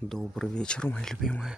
Добрый вечер, мои любимые.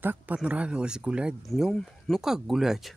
Так понравилось гулять днем. Ну как гулять?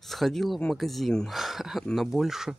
Сходила в магазин. На больше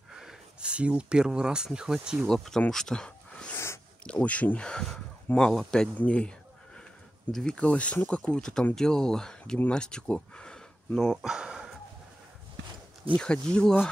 сил первый раз не хватило, потому что очень мало, пять дней. Двигалась, ну какую-то там делала гимнастику, но не ходила,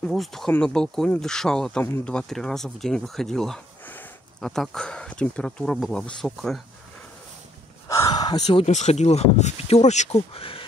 воздухом на балконе дышала, там два-три раза в день выходила. А так температура была высокая. А сегодня сходила в пятерочку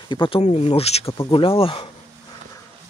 и потом немножечко погуляла.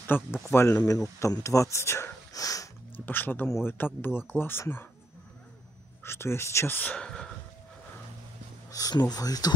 Так буквально минут там 20. И пошла домой. И так было классно, что я сейчас снова иду.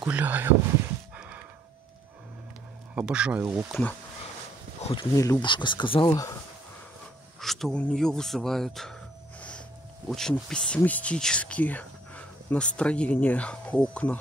Гуляю. Обожаю окна. Хоть мне Любушка сказала, что у нее вызывают очень пессимистические настроения окна.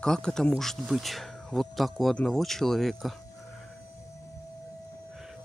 Как это может быть вот так у одного человека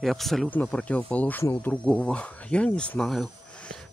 и абсолютно противоположно у другого? Я не знаю.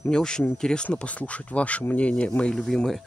Мне очень интересно послушать ваше мнение, мои любимые.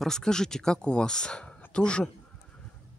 Расскажите, как у вас? Тоже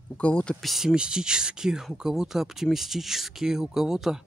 у кого-то пессимистические, у кого-то оптимистические, у кого-то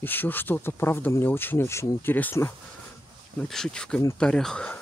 еще что-то. Правда, мне очень-очень интересно. Напишите в комментариях.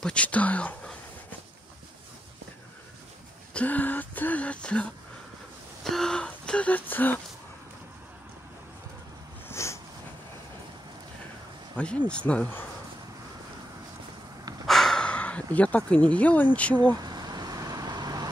Почитаю. Да, да. А я не знаю. Я так и не ела ничего.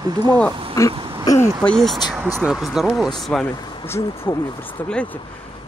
Думала поесть. Не знаю, поздоровалась с вами. Уже не помню, представляете?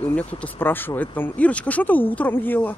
И у меня кто-то спрашивает там, Ирочка, что ты утром ела?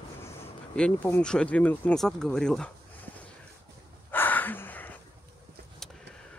Я не помню, что я две минуты назад говорила.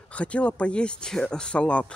Хотела поесть э, салат.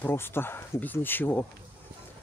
Просто без ничего.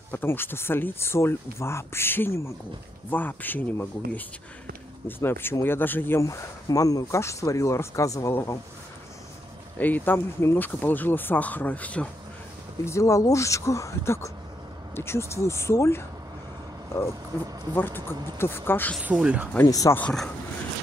Потому что солить соль вообще не могу. Вообще не могу есть. Не знаю почему. Я даже ем манную кашу сварила, рассказывала вам. И там немножко положила сахара и все. И взяла ложечку и так чувствую соль э, во рту, как будто в каше соль, а не сахар.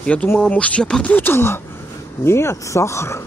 Я думала, может, я попутала. Нет, сахар.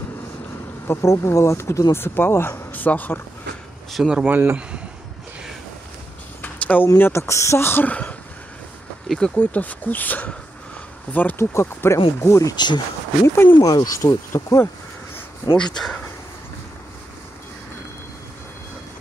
Попробовала, откуда насыпала сахар. Все нормально. А у меня так сахар и какой-то вкус во рту, как прям горечи. Не понимаю, что это такое. Может,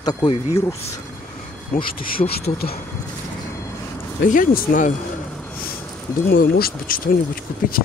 такой вирус. Может, еще что-то. Я не знаю. Думаю, может быть, что-нибудь купить.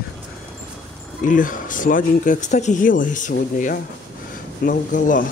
Или сладенькое. Кстати, ела я сегодня. Я налгала.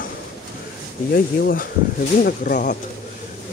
Я ела виноград.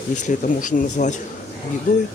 Если это можно назвать едой.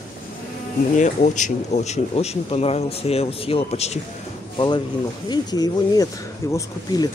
Мне очень-очень-очень понравился. Я его съела почти половину. Видите, его нет. Его скупили.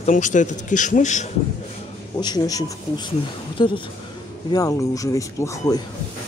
Потому что этот кишмыш очень-очень вкусный. Вот этот вялый уже весь плохой.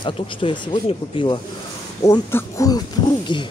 А тот, что я сегодня купила, он такой упругий,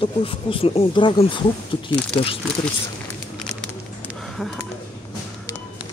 такой вкусный. О, драгонфрукт тут есть даже, смотрите.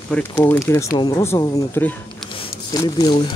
Прикол, интересно, он розовый внутри или белый.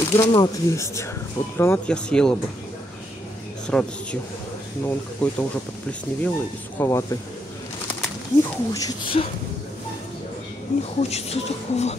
И гранат есть. Вот гранат я съела бы с радостью. Но он какой-то уже подплесневелый и суховатый. Не хочется. Не хочется такого.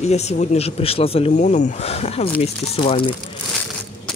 Я сегодня же пришла за лимоном вместе с вами.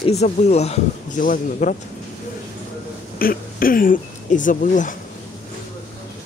И забыла. Взяла виноград. И забыла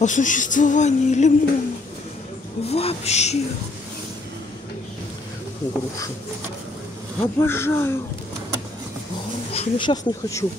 о существовании лимона. Вообще. Груши. Обожаю. Груши. Но сейчас не хочу.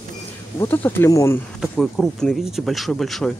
Вот этот лимон такой крупный, видите, большой-большой.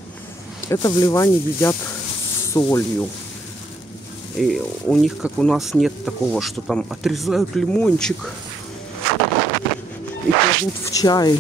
Это в Ливане едят солью. И у них, как у нас, нет такого, что там отрезают лимончик и кладут в чай.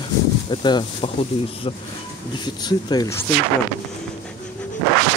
Это, походу, из-за дефицита или что-нибудь.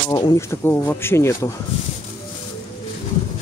А у них такого вообще нету.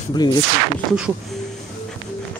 Блин, я сейчас не слышу.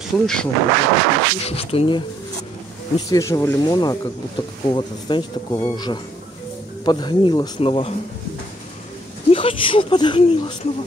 Слышу, слышу, что не, не свежего лимона, а как будто какого-то, знаете, такого уже подгнилостного. Не хочу подгнилостного.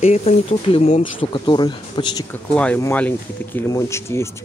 И это не тот лимон, что который почти как лайм, маленькие такие лимончики есть.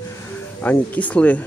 Они кислые,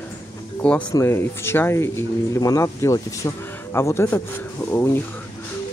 классные и в чай, и лимонад делать, и все. А вот этот у них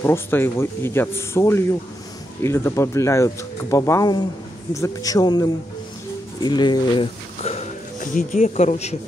просто его едят с солью или добавляют к бобам запеченным или к, к еде, короче.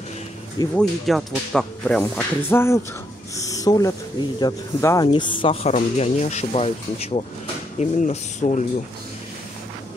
Его едят вот так прям, отрезают, солят и едят. Да, они с сахаром, я не ошибаюсь, ничего. Именно с солью.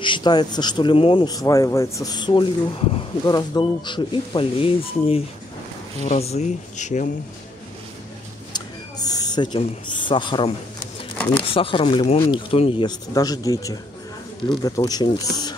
Считается, что лимон усваивается с солью гораздо лучше и полезней в разы, чем с этим с сахаром. У с сахаром лимон никто не ест, даже дети любят очень с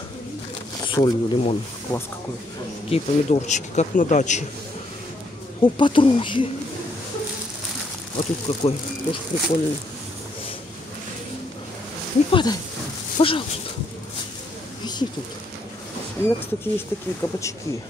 солью лимон. Класс какой. Такие помидорчики, как на даче. О, подруги. А тут какой, тоже прикольный. Не падай, пожалуйста. Тут. У меня, кстати, есть такие кабачки.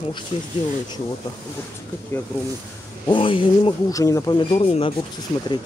Может, я сделаю чего-то. Огурцы какие огромные. Ой, я не могу уже ни на помидоры, ни на огурцы смотреть.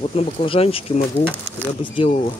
Вот на баклажанчики могу, я бы сделала.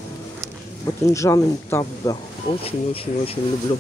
Батинджаны табда. Очень-очень-очень люблю.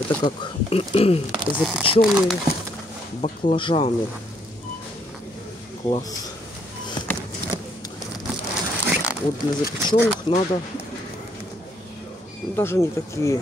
Это как запеченные баклажаны. Класс. Вот для запеченных надо даже не такие,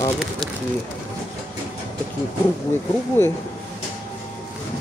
а вот такие, такие круглые-круглые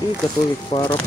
и готовить по-арабски.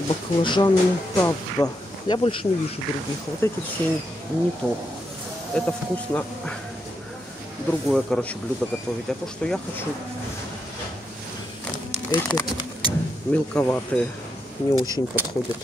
Баклажаны табба. Я больше не вижу других. Вот эти все не то. Это вкусно. Другое, короче, блюдо готовить. А то, что я хочу, эти мелковатые не очень подходят.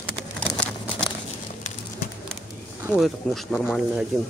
Ну, этот, может, нормальный один.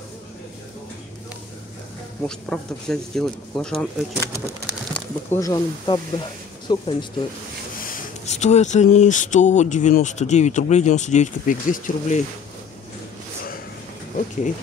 Может, правда, взять, сделать баклажан, эти, баклажан табда. Сколько они стоят? Стоят они 199 рублей 99 копеек, 200 рублей. Окей.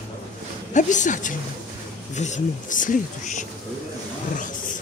Обязательно возьму в следующий раз.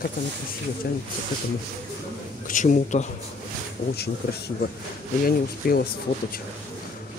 Как она красиво тянется к этому, к чему-то. Очень красиво. Но я не успела сфотать.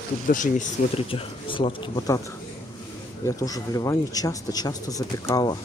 Тут даже есть, смотрите, сладкий батат. Я тоже в Ливане часто-часто запекала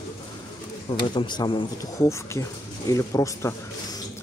в этом самом, в духовке. Или просто,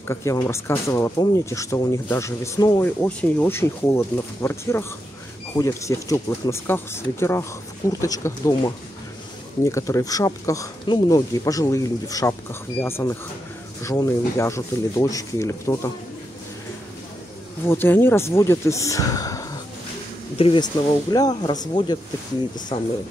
как я вам рассказывала, помните, что у них даже весной, осенью очень холодно в квартирах. Ходят все в теплых носках, в свитерах, в курточках дома. Некоторые в шапках. Ну, многие пожилые люди в шапках вязаных. Жены вяжут или дочки, или кто-то. Вот, и они разводят из древесного угля разводят такие эти самые,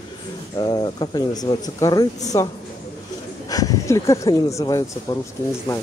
э, как они называются, корыца. Или как они называются по-русски, не знаю.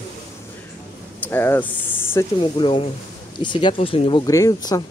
Э, с этим углем. И сидят возле него, греются.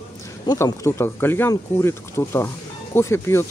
Ну, там кто-то кальян курит, кто-то кофе пьет.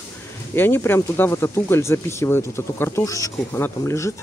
И они прям туда, в этот уголь, запихивают вот эту картошечку. Она там лежит.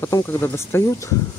Потом, когда достают,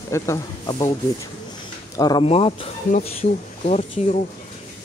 это обалдеть. Аромат на всю квартиру.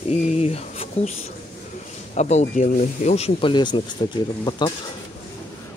И вкус обалденный. И очень полезный, кстати, этот батат.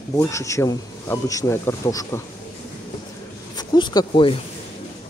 Больше, чем обычная картошка. Вкус какой?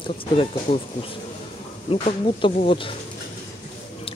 Как сказать, какой вкус? Ну, как будто бы вот,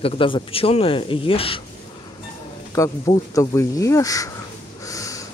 когда запеченное, ешь, как будто бы ешь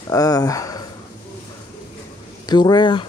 э, пюре,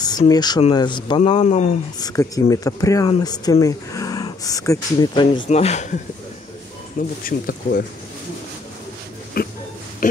смешанное с бананом, с какими-то пряностями, с какими-то, не знаю, Ну, в общем, такое.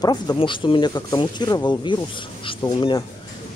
Правда, может, у меня как-то мутировал вирус, что у меня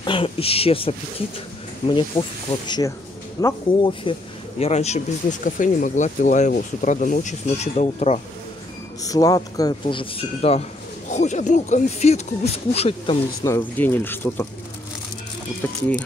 исчез аппетит. Мне пофиг вообще на кофе. Я раньше без Нескафе не могла, пила его с утра до ночи, с ночи до утра. Сладкое тоже всегда. Хоть одну конфетку бы скушать, там, не знаю, в день или что-то. Вот такие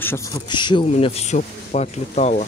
а сейчас вообще у меня все поотлетало.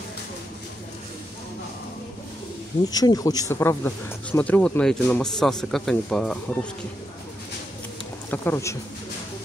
Ничего не хочется, правда. Смотрю вот на эти, на массасы, как они по-русски. Так, короче.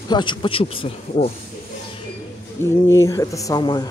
А, чупа-чупсы. О. И не это самое.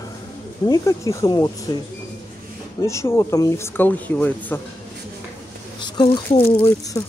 Никаких эмоций. Ничего там не всколыхивается. Всколыховывается.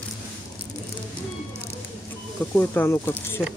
Какое-то оно как все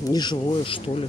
неживое, что ли.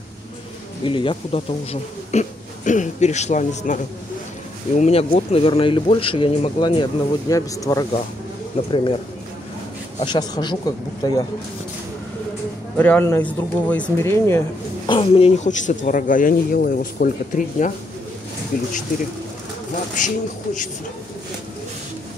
Или я куда-то уже перешла, не знаю. И у меня год, наверное, или больше я не могла ни одного дня без творога, например. А сейчас хожу, как будто я реально из другого измерения. Мне не хочется творога. Я не ела его сколько? Три дня или четыре. Вообще не хочется.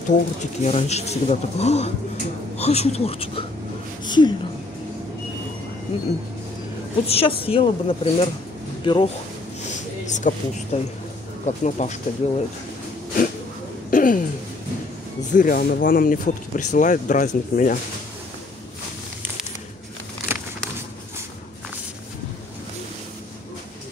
Тортики я раньше всегда так. А, хочу тортик. Сильно. М-м. Вот сейчас съела бы, например, пирог с капустой, как Наташка делает. Зырянова. Она мне фотки присылает, дразнит меня.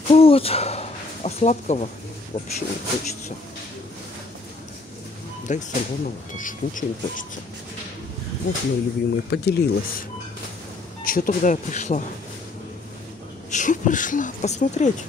Вот. А сладкого вообще не хочется. Да и соленого тоже ничего не хочется. Вот мои любимые, поделилась. Че тогда я пришла? Че пришла? Посмотреть.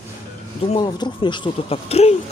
Думала, вдруг мне что-то так треньк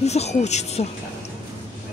не захочется.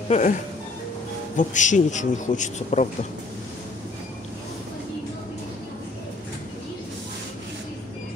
Э -э. Вообще ничего не хочется, правда.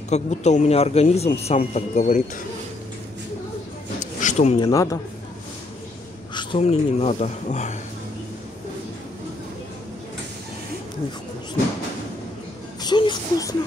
Как будто у меня организм сам так говорит, что мне надо, что мне не надо. Ой. Невкусно. Все невкусно.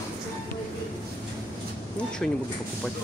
Ничего не буду покупать.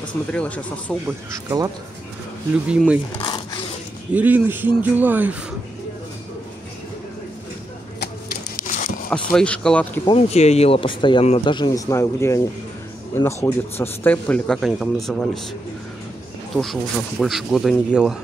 Посмотрела сейчас особый шоколад любимый Ирины Хиндилаев. А свои шоколадки, помните, я ела постоянно, даже не знаю, где они и находятся. Степ или как они там назывались. Тоже уже больше года не ела.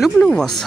Люблю вас.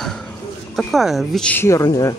Такая вечерняя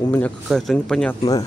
у меня какая-то непонятная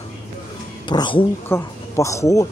прогулка, поход,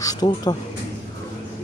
что-то.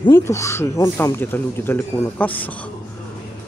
Ни души. Вон там где-то люди далеко на кассах